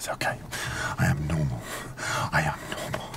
It's okay. I am normal. I am normal.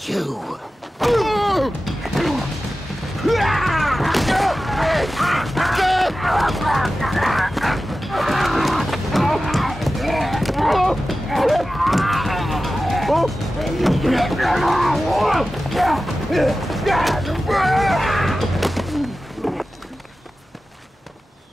You.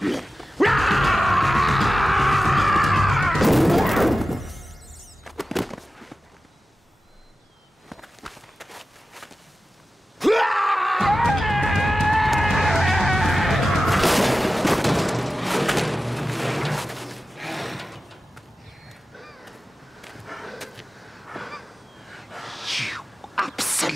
You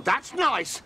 that's nice.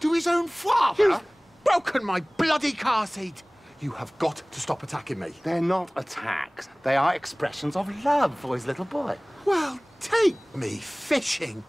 To his own father? Broken my bloody car seat. You have got to stop attacking me. They're not attacks. They are expressions of love for his little boy. Well, take me fishing.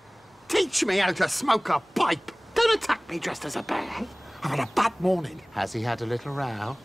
Teach me how to smoke a pipe. Don't attack me dressed as a bear. I've had a bad morning. Has he had a little row?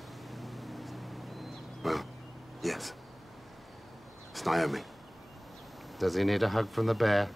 Well, yes. It's Naomi. Does he need a hug from the bear?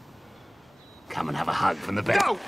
Come and have a hug from the bed. No!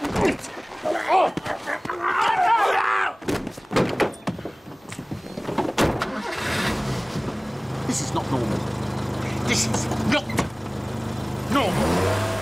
This is not normal. This is not normal.